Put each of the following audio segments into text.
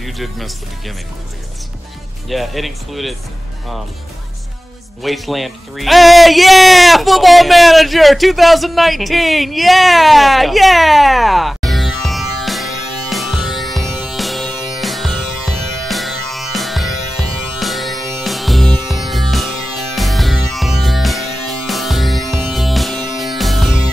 You did miss the beginning, I guess. Yeah, it included um, Wasteland 3. Hey, yeah! Football Football Manager 2019! Yeah! Yeah. Yeah!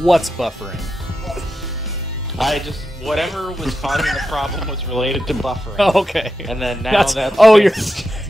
What's buffering? I just whatever was causing the problem was related to buffering. Oh, okay. And then now That's, that's oh, you're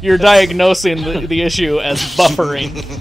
you're diagnosing the, the issue as buffering.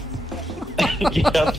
Yep.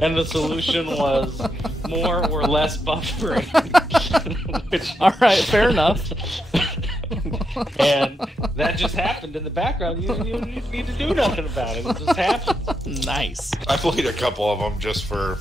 and the solution was more or less buffering. Which, All right, fair enough. and that just happened in the background. You, you didn't need to do nothing about it. It just happened. Nice. I played a couple of them just for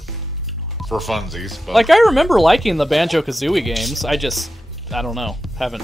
for funsies, but Like I remember liking the Banjo Kazooie games. I just, I don't know, haven't.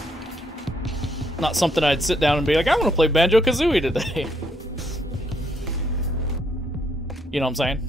Not something I'd sit down and be like, I want to play Banjo Kazooie today. You know what I'm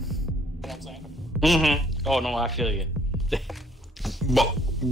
saying? Mm-hmm. Oh no, I feel you. Bu-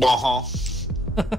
uh-huh.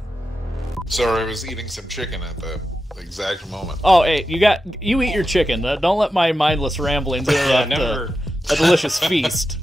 Sorry, I was eating some chicken at the exact moment. Oh, hey, you got you eat your chicken. Uh, don't let my mindless ramblings Yeah, interrupt never. a, a delicious feast.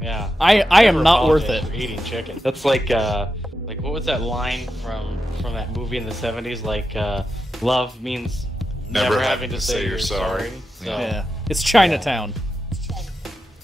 Yeah. I I am not worth it. For eating chicken. That's like uh, like what was that line from from that movie in the '70s? Like uh, love means never, having to say, you're sorry. So, Yeah, it's Chinatown.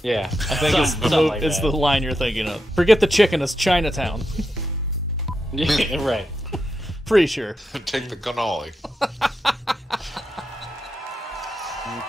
yeah. I think it's, the, like it's the line you're thinking of. Forget the chicken, it's Chinatown. Yeah, right. Pretty sure. Take the cannoli.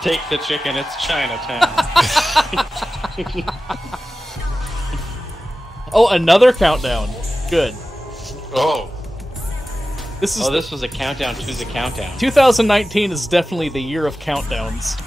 Take the chicken. It's Chinatown. Oh, another countdown. Good. Oh, This is oh, this was a countdown to the countdown. 2019 is definitely the year of countdowns.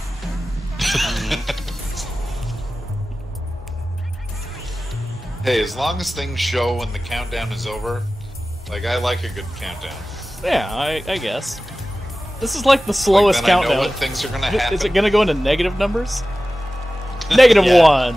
hey, as long as things show when the countdown is over, like I like a good countdown. Yeah, I, I guess. This is like the slowest like, then I know countdown. things are gonna happen. Is it gonna go into negative numbers? Negative Yeah. one.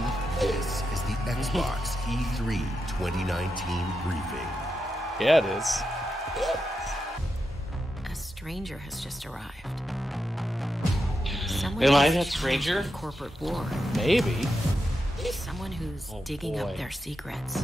2019 briefing. Yeah, it is. A stranger has just arrived. Someone Am I that stranger? charge of the Corporate war. Maybe. Someone who's Oh, digging boy. up their secrets.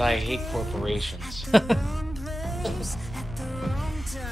I hate corporations.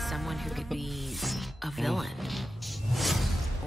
Someone who could be a mm. villain.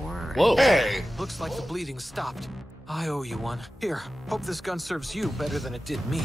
Or Whoa. Hey, Looks like the bleeding stopped. I owe you one. Here, hope this gun serves you better than it did me.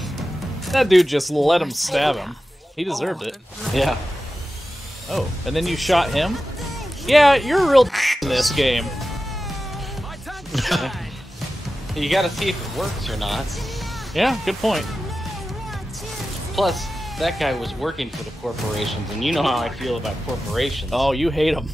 That dude just let him stab him. He deserved it. Oh. yeah. Oh, and then you shot him? Yeah, you're a real in this game. You got to see if it works or not. Yeah, good point. Plus, that guy was working for the corporations, and you know how I feel about corporations. Oh, you hate them.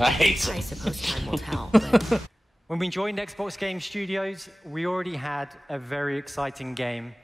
I hate them. I suppose time will tell. But When we joined Xbox Game Studios, we already had a very exciting game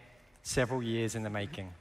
several years in the making.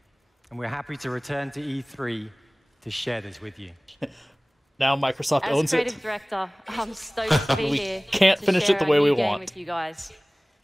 And we're happy to return to E3 to share this with you. Now Microsoft As owns creative it. director, I'm stoked to be We here. can't to finish it the way we want. With you guys,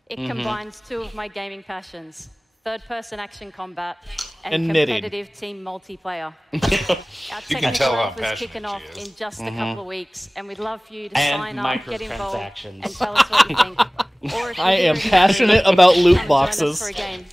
it Mm-hmm. combines two of my gaming passions: third-person action combat and, And knitting. competitive team multiplayer. Our You can technical tell how alpha is passionate kicking off is. in just a mm-hmm. couple of weeks, and we'd love for you to And sign up, get involved, and tell us what you think. Or I am passionate Melbourne, about loot come join us boxes. for a game.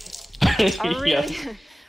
I really,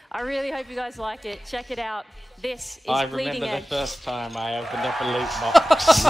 I really hope you guys like it. Check it out. This is I Bleeding remember the Edge. first time I opened up a loot box.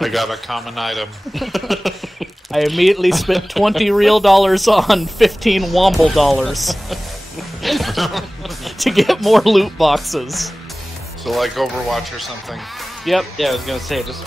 I got a common item. I immediately spent 20 real dollars on 15 Womble dollars to get more loot boxes. So like Overwatch or something. Yep, yeah, I was gonna say, just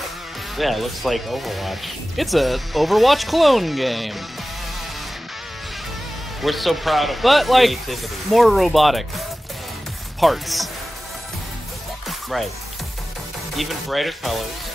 yeah, it looks like Overwatch. it's a Overwatch clone game, We're so proud of it. but like creativity. more robotic parts. right. Even brighter colors.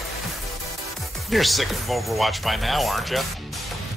You're sick of Overwatch by now, aren't you?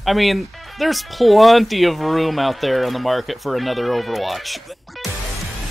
I mean, there's plenty of room out there on the market for another Overwatch.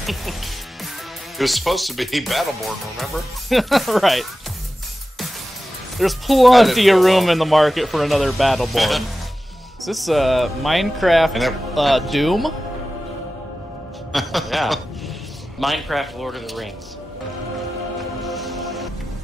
It was supposed to be Battleborn, remember? right. There's plenty of room well. in the market for another Battleborn. Is this uh, Minecraft I never- uh, Doom? Yeah. Minecraft Lord of the Rings.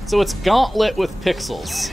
So it's Gauntlet with pixels.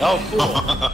Oh, cool.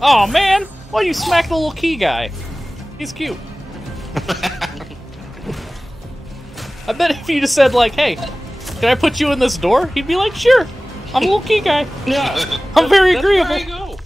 Oh man, why you smack the little key guy? He's cute. I bet if you just said like, "Hey, can I put you in this door?" He'd be like, "Sure." I'm a little key guy. yeah. I'm very That's where I agreeable. go.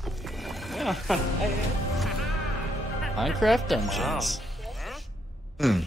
Minecraft Dungeons. Huh? Hmm.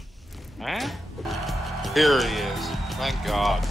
Here he is. Thank God.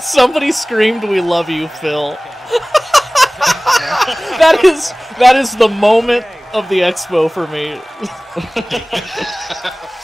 Somebody screamed, "We love you, Phil." that is that is the moment of the expo for me.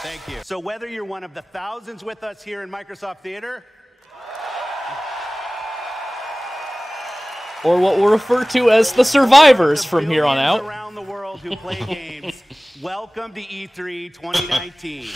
Thank you. So whether you're one of the thousands with us here in Microsoft Theater, or what we'll refer to as the survivors from here on out. around the world who play games, welcome to E E3 2019.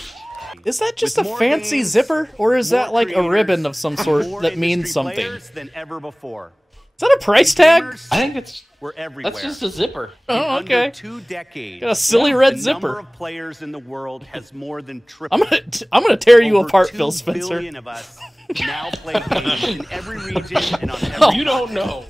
Is that just With a fancy games, zipper, or is that more like a ribbon of some sort that means something? Than ever before. Is that a price tag? I think it's were everywhere. that's just a zipper. Oh, in Oh, under okay. two decades. Got a silly the red number zipper. of players in the world has more than tripled. I'm gonna t- I'm gonna tear you Over apart, Phil Spencer. of us now play games in every region and on oh. every Oh. You don't know.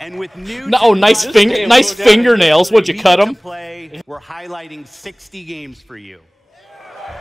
And with new No, oh, nice Just fing- stay nice low down and fingernails. Would you We cut get to them? Play, we're highlighting 60 games for you,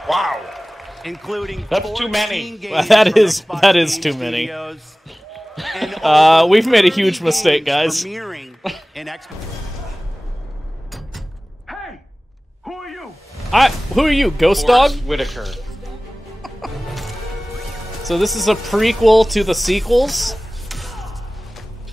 Wow. including That's 14 too many. games That from is- Xbox that is too many. Uh, we've made a huge mistake, guys. Premiering in Xbox. Hey, who are you? I who are you, Ghost Dog? Whitaker. So this is a prequel to the sequels.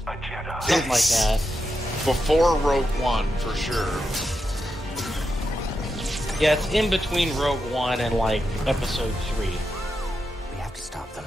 A Jedi. Something like that. Before Rogue One, for sure. Yeah, it's in between Rogue One and like Episode Three. We have to stop them.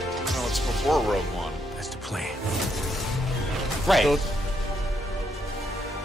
No, it's before Rogue One. That's the plan. Right. So-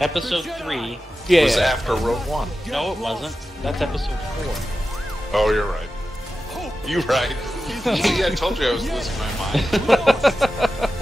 Episode Three. Yeah, was after Rogue One. No, it wasn't. That's Episode Four. Oh, you're right. You're right. See, I told you I was losing my mind.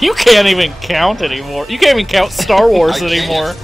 You can't even count anymore. You can't even count Star Wars I can't. anymore.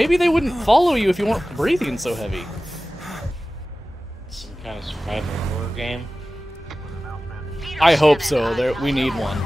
Maybe they wouldn't follow you if you weren't breathing so heavy. Some kind of survival horror game. I hope so. There, we need one.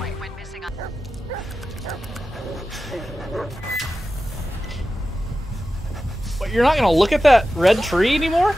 But you're not gonna look at that red tree anymore?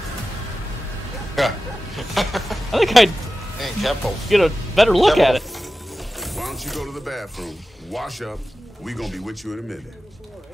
Yeah. I think I'd And get a better look at it. Why don't you go to the bathroom, wash up? We gonna be with you in a minute.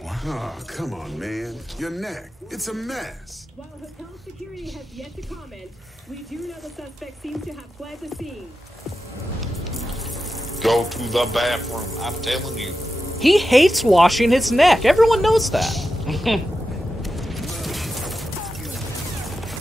Oh, come on, man. Your neck. It's a mess. While hotel security has yet to comment, we do know the suspect seems to have fled the scene. Go to the bathroom. I'm telling you. He hates washing his neck. Everyone knows that.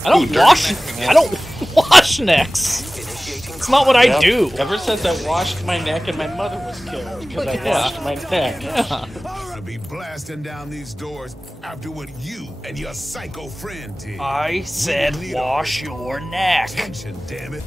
I don't Ooh, wash. I don't wash necks. It's not what I Yep. do. Ever since I washed my neck and my mother was killed because I washed my neck. Gonna be blasting down these doors after what you and your psycho friend did. I said wash your neck. Attention, damn it.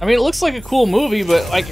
I mean, it looks like a cool movie, but like,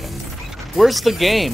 where's the game?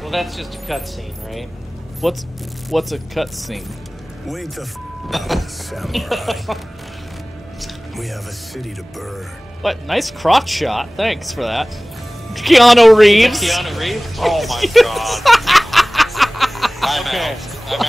Well, that's just a cutscene, right? What's what's a cutscene? Wait the f samurai. we have a city to burn. What? Nice crotch shot. Thanks for that. Keanu Reeves. Keanu Reeves. Oh my god. I'm Okay. out. I'm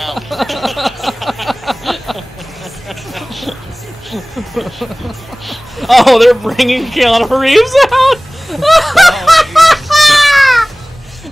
out. Oh, they're bringing Keanu Reeves out.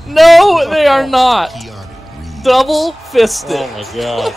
no, they are not. Double fisted. Oh my god.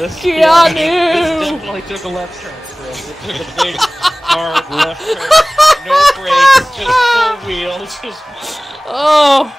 This Keanu! This definitely took a left turn, Chris. It took a big, hard left turn. No brakes, just full wheels. Just Oh,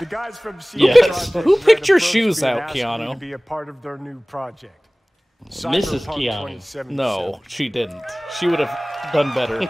The guys from CD Yes. Projekt Who Red picked your approached shoes me and out, asked me Keanu? To be a part of their new project. Mrs. Cyberpunk Keanu. 2077. no, she didn't. She would have done better.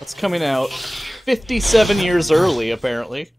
That's coming out 57 years early, apparently.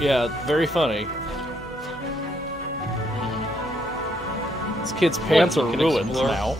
Yeah, very funny. This kid's pants you are can ruined explore. now.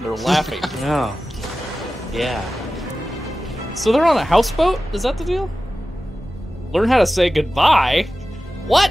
They're laughing. yeah. Yeah. So they're on a houseboat? Is that the deal? Learn how to say goodbye? What?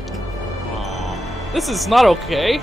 This is not okay.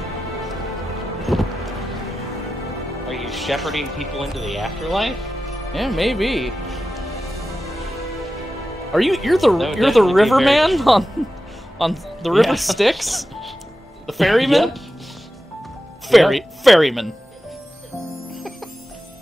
Are you shepherding people into the afterlife? Yeah, maybe. Are you you're the That would you're the definitely be very riverman on on the river Yeah. Styx? The ferryman? Yep. Ferry ferryman.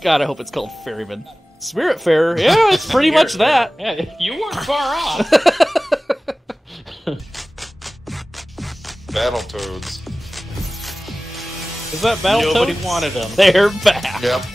God, I hope it's called ferryman. Spirit fair, yeah, it's pretty much that. Yeah, you weren't far off. Battletoads. Is that Battletoads? Nobody wanted them. They're back. Yep.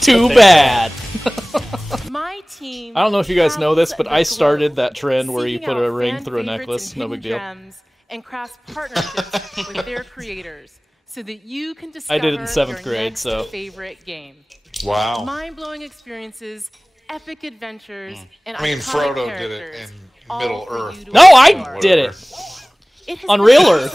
Too bad. My team. I don't know if you guys know this, but I started that trend where you put a ring through a necklace. No big deal. gems And crafts partnerships with their creators so that you can discover I did it in seventh your grade, next so- favorite game. Wow. Mind-blowing experiences, epic adventures, hmm. and I mean, Frodo did it in Middle Earth. No, I did it. It has On real Earth.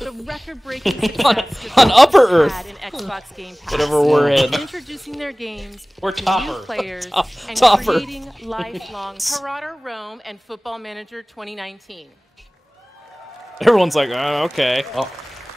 the record-breaking On- on Upper Earth. in Xbox Game Pass. Whatever we're in. Introducing their games Or to Topper. new players Top- and Topper. creating lifelong Harada Rome and Football Manager 2019. Everyone's like, oh, okay. Oh,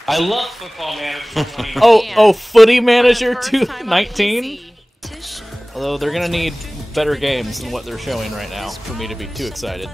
I love Football Manager 20. Oh, oh, Footy Manager First time on 219? PC. Although they're gonna need better games than what they're showing right now for me to be too excited.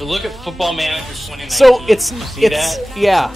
So look at Football Manager 2019. So it's see it's that? yeah,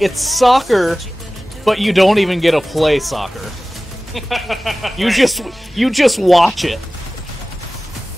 it's soccer, but you don't even get to play soccer. You just you just watch it.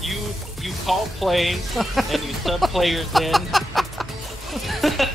You you call plays and you sub players in.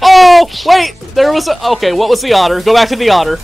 Oh wait, there was a okay. What was the otter? Go back to the otter.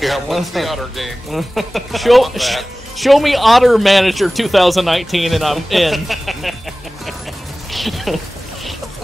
Yeah, what's the otter game? Show sh- show me Otter Manager 2019, and I'm in.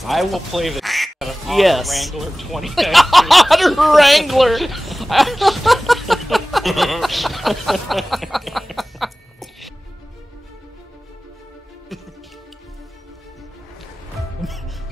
I will play the out of Otter Yes. Wrangler 2019. Otter Wrangler.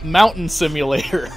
Mountain Simulator.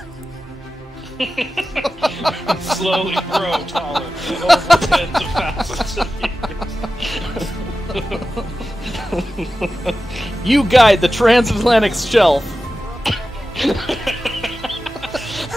Slowly grow taller over tens of thousands of years. You guide the transatlantic shelf.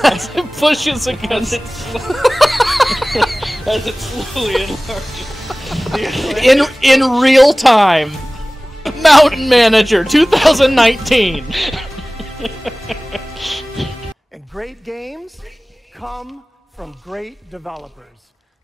As it pushes against it, As it slowly enlarges. in in real time. Mountain Manager 2019. And great games come from great developers.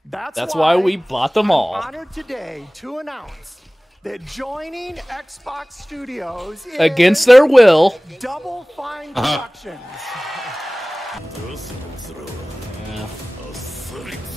That's, That's why we bought them all. honored today to announce that joining Xbox Studios is Against their will. Double Fine Uh-huh. Productions.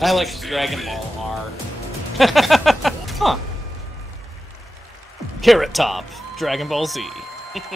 I like Dragon Ball R. Huh. Carrot Top, Dragon Ball Z.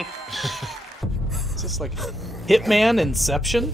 Is this like Hitman Inception?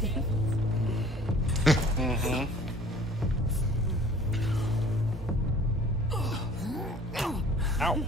Ow.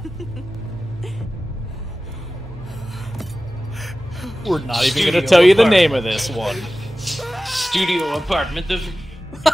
We're not even gonna tell you the name of this one. Studio apartment of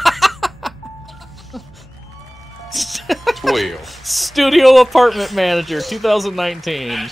Twelve. Studio Apartment Manager 2019.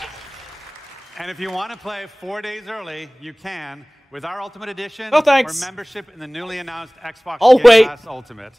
And if you want to play four days early, you can with our Ultimate Edition No, thanks. or membership in the newly announced Xbox I'll Game wait. Pass Ultimate.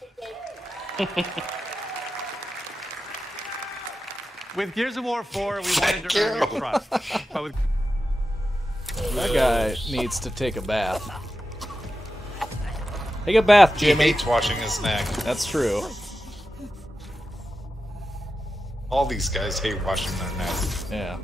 with Gears of War 4, we wanted to earn your trust. But with That guy needs to take a bath. Take a bath, He hates washing his neck. That's true. All these guys hate washing their neck. Yeah.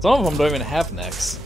Some of them don't even have necks.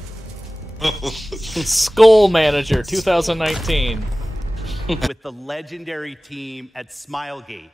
Skull Manager 2019. with the legendary team at Smilegate.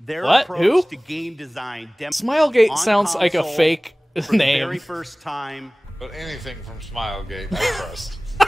Their What? Who? to game design dem- Smilegate sounds like a fake for the name. very first time. But anything from Smilegate, I trust.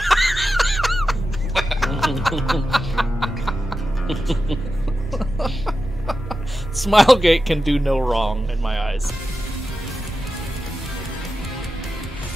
Smilegate can do no wrong in my eyes.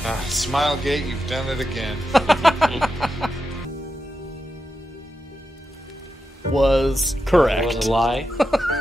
Ah, Smilegate, you've done it again. Was correct. Was a lie.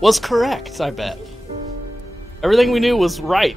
was correct, I bet. Everything we knew was right.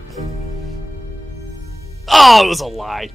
Oh, it was a lie.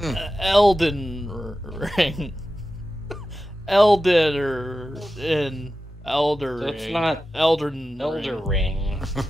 Uh, Elden Ring. Elden or in Elder So it's Ring. not Elden Elder Ring. Ring.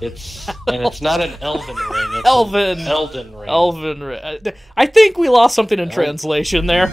It's and it's not an Elven Ring. It's Elven. Elden Ring. Elven Ring. I think we lost something in translation there.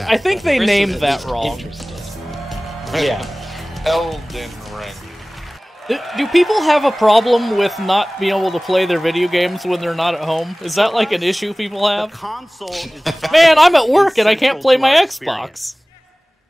I think they Chris named that wrong. Yeah. Elden Ring. Do, do people have a problem with not being able to play their video games when they're not at home? Is that like an issue people have? console is Man, I'm at work and I can't play my Xbox.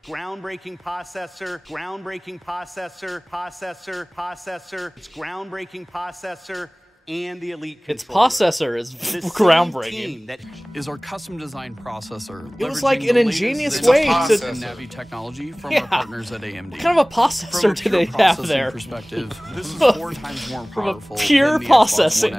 Groundbreaking processor, groundbreaking processor, processor, processor. It's groundbreaking processor and the elite Its controller. processor is The same groundbreaking. team that is our custom design processor. It was like an ingenious way to- and Navi technology from Yeah. our partners at AMD. What kind of a processor From a do they have processing there? Perspective, this is four times more From a pure than processing.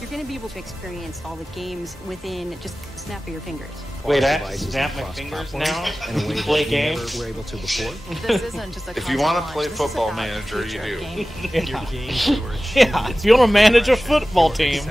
You're going to be able to experience all the games within just a snap of your fingers. Wait, I have to snap my fingers now to play games. were able to before. This isn't just a If you want to play Football Manager, you do. Yeah, if you want to manage a football team.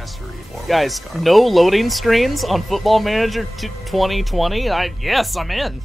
Guys, no loading screens on Football Manager 2020? I Yes, I'm in.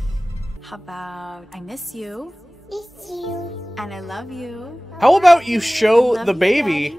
How about I miss you? Miss you. And I love you. How about you show Love the you, baby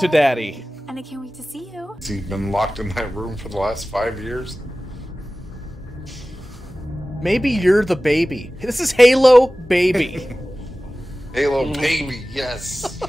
to daddy? And I can't wait to see you. He's been locked in that room for the last five years? Maybe you're the baby. This is Halo Baby. Halo baby, yes.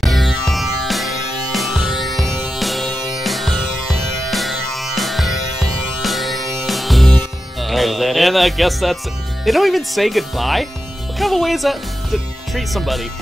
Alright, is that and? I guess that's it. They don't even say goodbye. What kind of a way is that to treat somebody?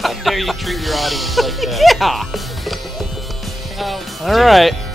How dare you treat your audience like that? Yeah. How All right.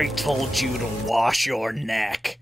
I told you to wash your neck.